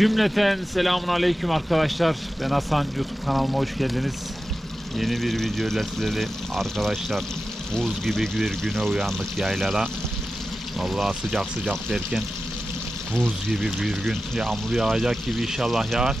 Cümleten selamun aleyküm arkadaşlar. Ben Hasan YouTube kanalıma hoş geldiniz. Yeni bir video ile sizlerle arkadaşlar buz gibi bir güne uyandık yaylada. Vallahi sıcak sıcak derken buz gibi bir gün. Yağmur yağacak gibi inşallah yağar.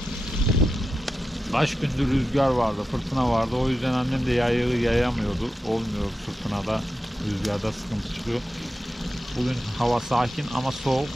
Kaç gündür rüzgar vardı, fırtına vardı. O yüzden annem de yayığı yayamıyordu. Olmuyor fırtınada, rüzgarda sıkıntı çıkıyor. Bugün hava sakin ama soğuk.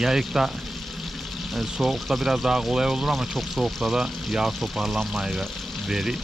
Yayıkta e, soğukta biraz daha kolay olur ama çok soğukta da yağ toparlanmayı ve- verir.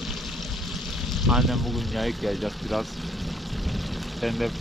Annem bugün yayık yayacak biraz. Ben de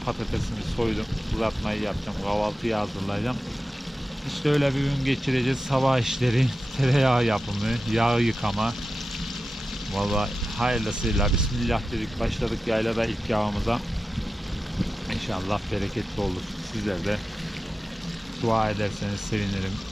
patatesimi soydum. Kızartmayı yapacağım. Kahvaltıyı hazırlayacağım. İşte öyle bir gün geçireceğiz. Sabah işleri, tereyağı yapımı, yağ yıkama. Vallahi hayırlısıyla Bismillah dedik başladık yaylada ilk yağımıza. İnşallah bereketli olur. Sizler de dua ederseniz sevinirim.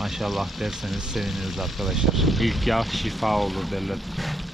Maşallah derseniz seviniriz arkadaşlar. İlk yağ şifa olur derler.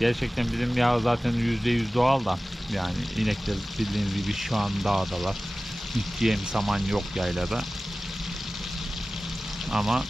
Gerçekten bizim yağ zaten %100 doğal da yani inekler bildiğiniz gibi şu an dağdalar. Hiç yem saman yok yaylada. Ama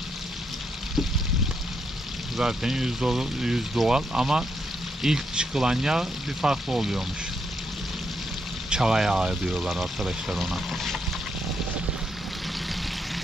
zaten yüz, dolu, yüz doğal ama ilk çıkılan yağ bir farklı oluyormuş. Çağ yağı diyorlar arkadaşlar ona.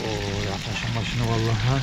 Oo yaklaşım başını vallahi.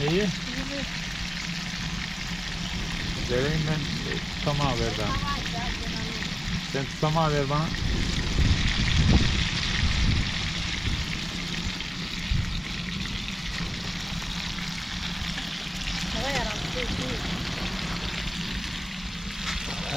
İyi. Vereyim ben tutamağı ver bana. Sen tutamağı ver bana.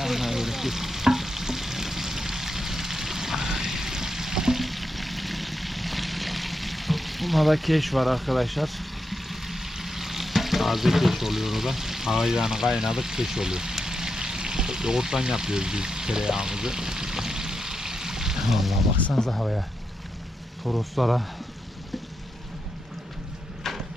Öyle git. Buna da keş var arkadaşlar. Taze keş oluyor o da. Ayranı kaynadık keş oluyor. Yoğurttan yapıyoruz biz tereyağımızı. Vallahi baksanıza havaya. Toroslara.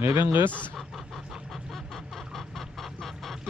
Neden kız?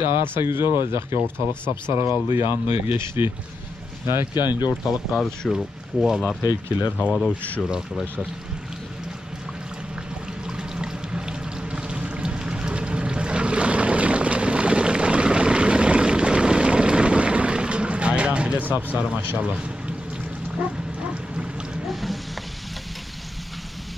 Yağarsa güzel olacak ya ortalık sapsarı kaldı yanlı geçti. Yağık yağınca ortalık karışıyor. Kovalar, heykeler havada uçuşuyor arkadaşlar. Ayran bile sapsarı maşallah.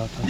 about that.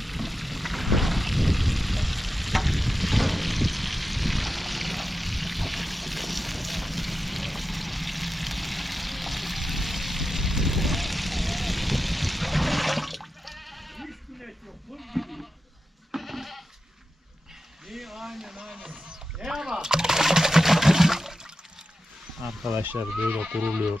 arkadaşlar. Böyle kuruluyor.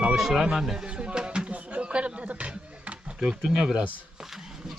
Çalıştırayım anne. Dökerim dedik. Döktün ya biraz.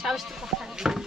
Çalıştık bakalım.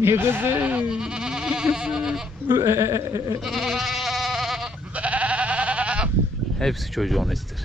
Ne kızım? Hepsi çocuğunu ister.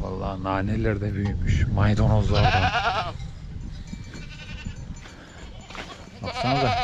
Vallahi naneler de büyümüş. Maydanozlar da. Baksanıza.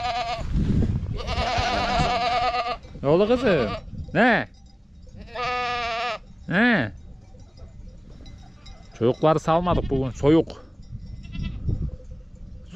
Ne oldu kızım? Ne? Ne? Çocukları salmadık bugün. Soyuk.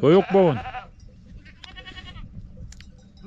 Soyuk bugün.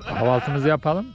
Kahvaltımızı yapalım.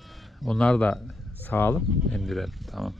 Onları da sağalım. Emdirelim. Tamam.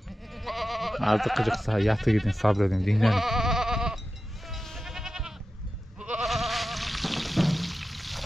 Artık gıcık sağ. Yatı gidin sabredin. Dinlenin.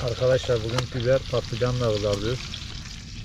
Arkadaşlar bugün biber patlıcanla kızartıyoruz.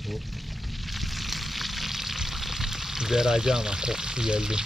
Bu biber acı ama kokusu geldi.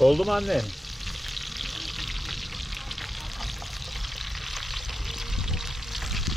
Oldu mu anne?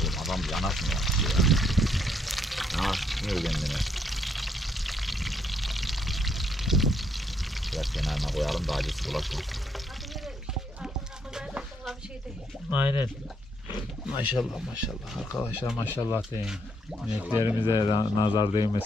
Oğlum adam yanasın Yansıtmıyor kendini. Biraz kenarına koyalım da acısı bulaşmasın. Şey. Aynen. Maşallah maşallah. Arkadaşlar maşallah deyin. İneklerimize na- nazar yıkayayım.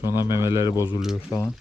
Sonra memeleri bozuluyor falan.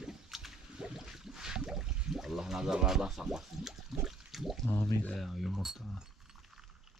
Allah nazarlardan saklasın. Amin. Ya, yumurta.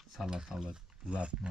Salatalık, kızartma.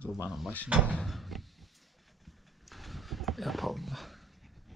Zobanın başında. Yapalım da.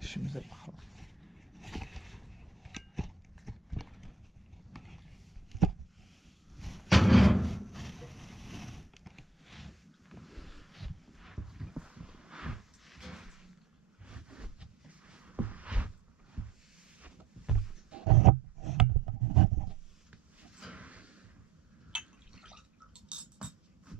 İşimize bakalım.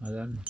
Hadi anne.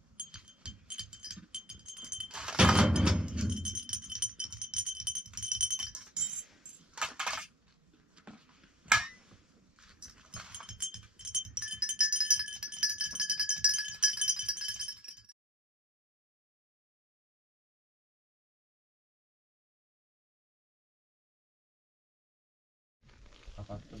Kapattım.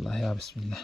Allah ya bismillah.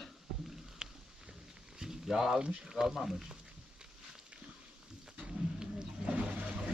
Yağ almış ki kalmamış.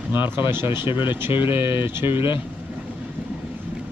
Bunu arkadaşlar işte böyle çevire çevire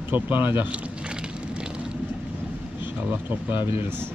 toplanacak. İnşallah toplayabiliriz.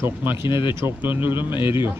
Çok makinede çok döndürdüm mü eriyor.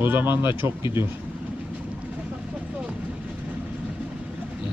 O zaman da çok gidiyor.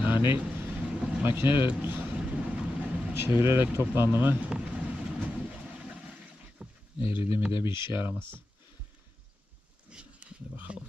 Yani makinede çevirerek toplandı mı eridi mi de bir işe yaramaz. Hadi bakalım.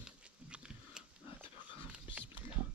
Hadi bakalım. Bismillah.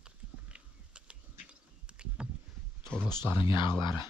Torosların yağları.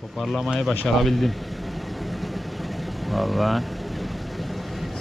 Toparlamayı başarabildim. Vallahi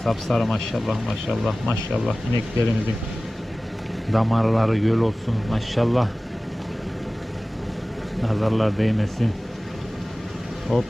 sapsarı maşallah maşallah maşallah. İneklerimizin damarları göl olsun maşallah. Nazarlar değmesin. Hop.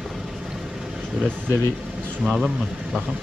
Şöyle size bir sunalım mı? Bakın.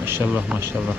Maşallah maşallah.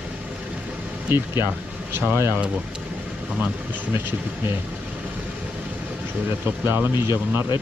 İlk yağ çağa yağı bu. Aman üstüne çirkitmeye şöyle toplayalım iyice bunlar hep.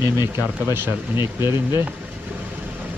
Yemek arkadaşlar ineklerin de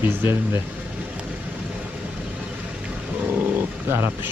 bizlerin de Hop yarabbim.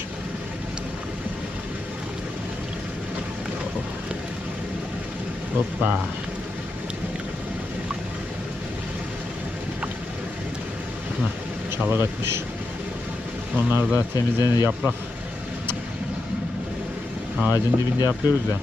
Hoppa. Hah, çalık etmiş. Onlar da temizlenir yaprak. Ağacın dibinde yapıyoruz ya.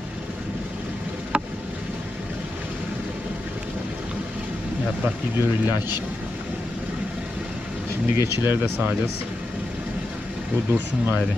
Yaprak gidiyor illaki. Şimdi geçileri de sağacağız. Bu dursun gayri.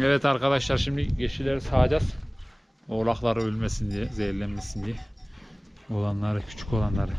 Evet arkadaşlar şimdi geçileri sağacağız. Oğlaklar ölmesin diye, zehirlenmesin diye. Olanları, küçük olanları.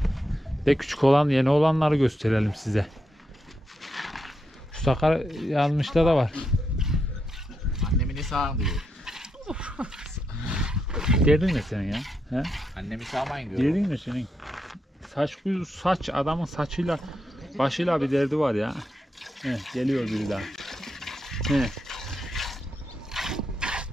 De küçük olan, yeni olanları gösterelim size. Şu sakar yanmışta da var. Annemi sağın diyor. Derdin ne senin ya? He? Annemi sağmayın diyor. Derdin ne senin? Saç kuyu saç adamın saçıyla başıyla bir derdi var ya. He, geliyor biri daha. He.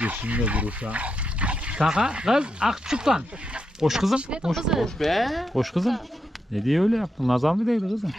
Geçimde duruşa. Saka kız akçuktan. Koş kızım. Koş, kızım. Boş be. koş kızım. Ne diye öyle yaptın? Nazar mı değdi kızım?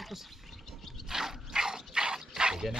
Gene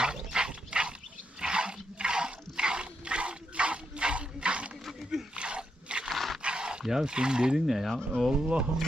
Ya senin dedin ne ya? Allah'ım.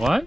Vay.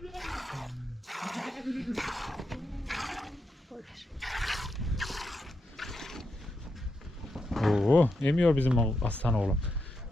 Oo, emiyor bizim aslan oğlum.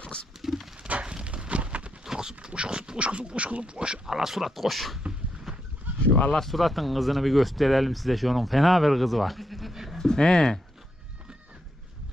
Kızım. Kızım, koş kızım, koş kızım, koş kızım, koş. Allah surat, koş. Şu Allah suratın kızını bir gösterelim size. Şu onun fena bir kızı var. He.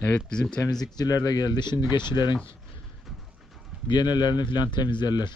Evet bizim temizlikçiler de geldi. Şimdi geçilerin genelerini falan temizlerler.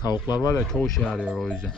Tavuklar var ya çoğu şey arıyor o yüzden.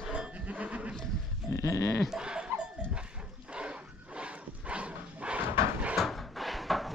Ee.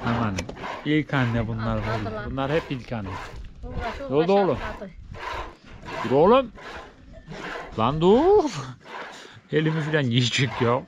Aman ilk anne bunlar. Bunlar, bunlar hep ilk anne. Ne oldu oğlum? Dur oğlum. Lan dur. Elimi falan yiyecek ya.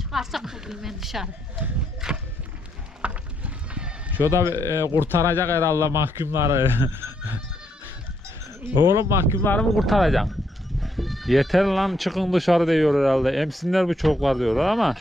Çıkarsak bugün ben dışarı. Şu da e, kurtaracak herhalde mahkumları. Oğlum mahkumları mı kurtaracaksın? Yeter lan çıkın dışarı diyor herhalde. Emsinler bu çoklar diyorlar ama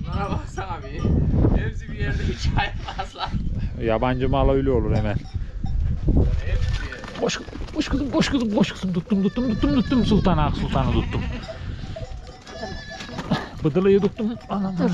Bana baksana abi. Hepsi bir yerde hiç ayrılmaz lan. yabancı mal öyle olur hemen. Bir. Koş, koş kızım, koş kızım, koş kızım. Tuttum, tuttum, tuttum, tuttum. Sultan Ak Sultan'ı tuttum. Bıdılıyı tuttum. Anam dur.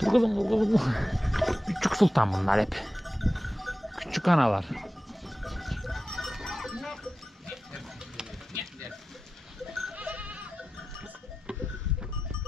Dur kızım, dur kızım. Küçük sultan bunlar hep. Küçük analar.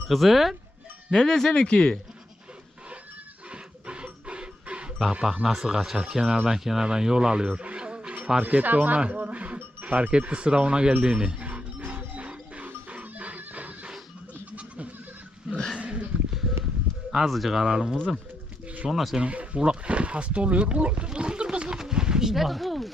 Kızım, ne seninki? Bak bak nasıl kaçar kenardan kenardan yol alıyor. Fark etti ona. Fark etti sıra ona geldiğini. Azıcık alalım kızım. Sonra senin ulak hasta oluyor. Ulak. Dur kızım. İşte bu.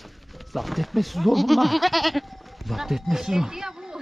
Zapt etmesi zor bunlar. zapt etmesi zor. Ya bu.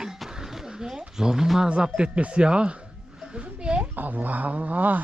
Ne? Zor bunlar zapt etmesi ya. Allah Allah.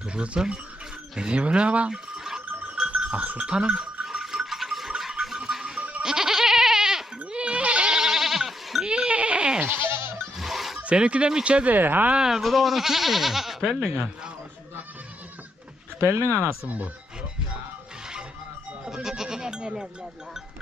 Dur kızım. Ne diye böyle ya? Ah sultanım. Seninki de mi içeride? Ha bu da onunki mi? Küpelinin ha. Küpelinin anası mı bu? Neler neler.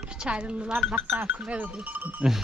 Hiç ayrılılar baksana küme ödü.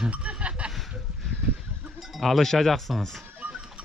Alışacaksınız.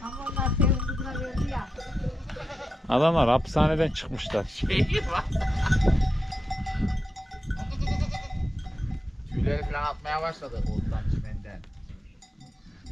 Ama onlar senin kızına verdi ya. Adamlar hapishaneden çıkmışlar. Şey var. Tüyleri falan atmaya başladı ottan çimenden.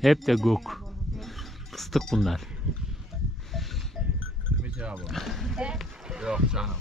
Hep de gök. Fıstık bunlar. Kimin cevabı? Yok canım.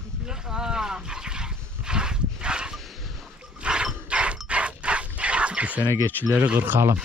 Bu sene geçileri kırkalım.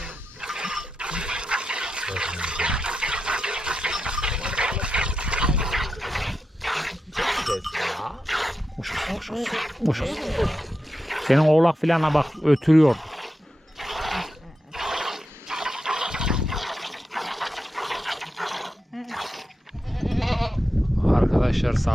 Senin oğlak filana bak ötürüyor.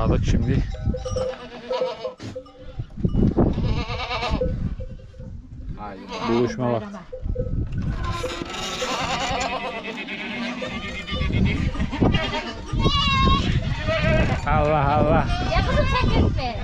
Sağlık şimdi. Buluşma bak. Allah Allah. Ya kızım sen gitme.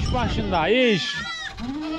İş başında iş.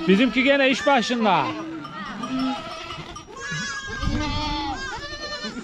Bizimki gene iş başında.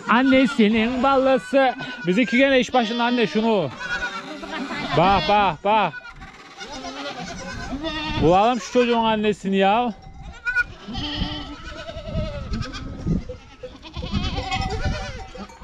Annesinin ballısı. Bizimki gene iş başında anne şunu. Bak bak bak. Bulalım şu çocuğun annesini ya.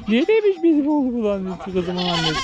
Ne demiş bizim oğlum ulan şu kızımın annesi.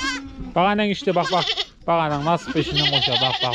Bak annen işte bak bak. Bak annen nasıl peşinden koşuyor bak bak.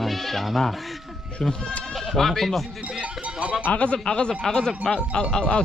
Ana işte ana. Şunu. Onu kullan. şimdi bir babam Al al al.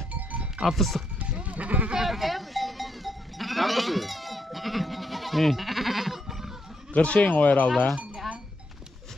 Al, fıstık. Hangisi? Ne? Kır şeyin o herhalde ha.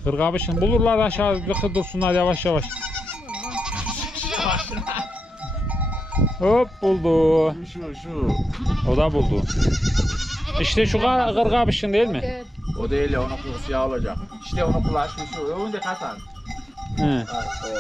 Kır kabışın. Bulurlar aşağı bir dursunlar yavaş yavaş. Hop buldu. Şu şu. O da buldu. İşte şu kar, kır kabışın değil mi? O değil ya onun kulağı siyah olacak. İşte onun kulağı şu. Önce Hasan. He, Ha, o.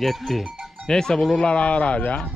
gitti. Neyse bulurlar ağır ağır ya.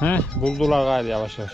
He, buldular gayri yavaş yavaş.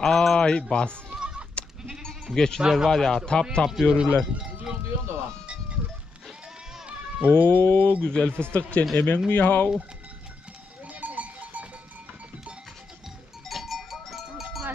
Ay bas. Bu geçiler var ya tap tap yürürler. Oo güzel fıstık sen emen mi ya?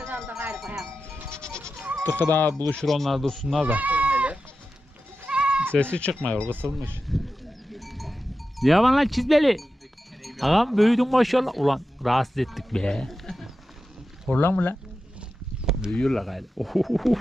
Herhalde galiba ya. Tıkı daha buluşur onlar dursunlar da. Sesi çıkmıyor kısılmış. Ne var lan çizmeli? Ağam büyüdün maşallah. Ulan rahatsız ettik be. Horlan mı lan? Büyüyorlar. Ohohoho.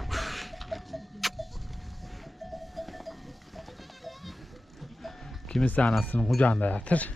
Kimisi anasının kucağında yatır.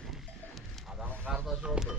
Adamın kardeşi oldu.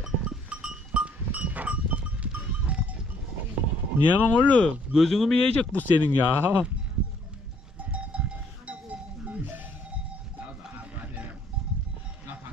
Lan oğlum? Gözünü mü yiyecek bu senin ya?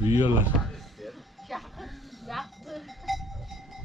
Büyüyorlar. Yaktı.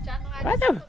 Canım Hadi.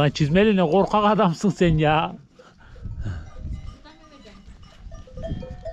Ulan çizmeli ne korkak adamsın sen ya.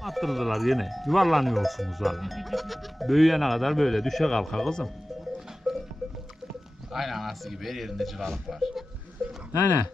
Attırdılar yine. Yuvarlanıyorsunuz valla. Büyüyene kadar böyle düşe kalka kızım. Aynı anası gibi her yerinde cıvalık var. Ne ne?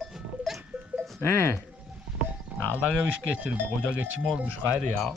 Ne ne? Nalda geviş getirip koca geçim olmuş gayrı ya.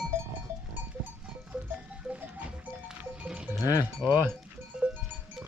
He o.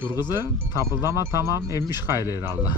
Dur kızım tapıldama tamam emmiş gayrı herhalde.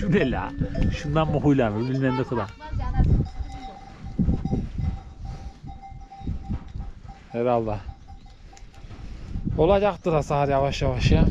Şu ne la? Şundan mı huylanır bilmem ne kadar. Herhalde. Olacaktır hasar yavaş yavaş ya.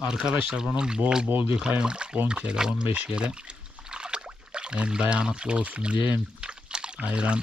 Arkadaşlar bunu bol bol yıkayın 10 kere 15 kere hem dayanıklı olsun diye hem ayran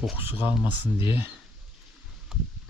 kokusu kalmasın diye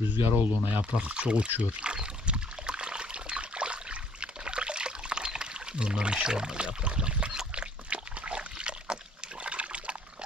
rüzgar olduğuna yaprak çok uçuyor. Bundan bir şey olmaz yapraktan.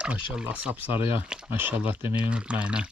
Maşallah sapsarıya maşallah demeyi unutmayın ha.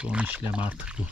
Son işlem artık bu.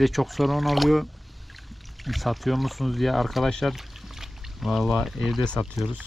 De çok sorun oluyor. Satıyor musunuz diye arkadaşlar. Valla evde satıyoruz.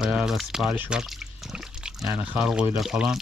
Bayağı da sipariş var. Yani kargoyla falan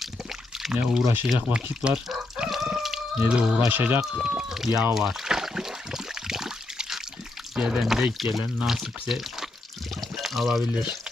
ne uğraşacak vakit var ne de uğraşacak yağ var. Gelen denk gelen nasipse alabilir.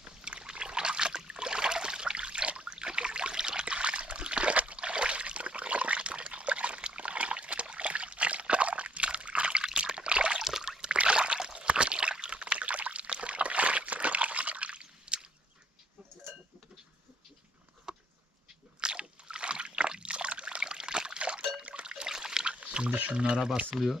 Şimdi şunlara basılıyor.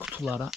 Kutulara.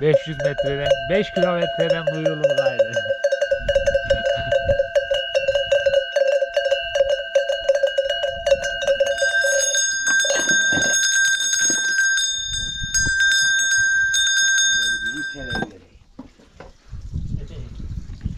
500 metreden, 5 kilometreden duyulur gayrı.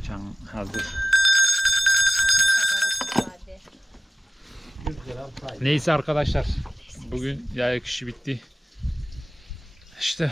Can hazır. Neyse arkadaşlar. Bugün yaya kişi bitti. İşte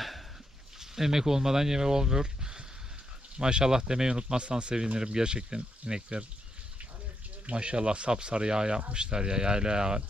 emek olmadan yemek olmuyor. Maşallah demeyi unutmazsan sevinirim gerçekten inekler. Maşallah sapsarı yağ yapmışlar ya yayla yağı.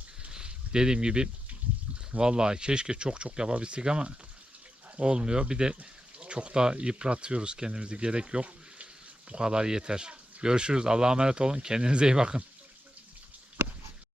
Dediğim gibi vallahi keşke çok çok yapabilsek ama olmuyor. Bir de çok da yıpratıyoruz kendimizi gerek yok. Bu kadar yeter. Görüşürüz. Allah'a emanet olun. Kendinize iyi bakın.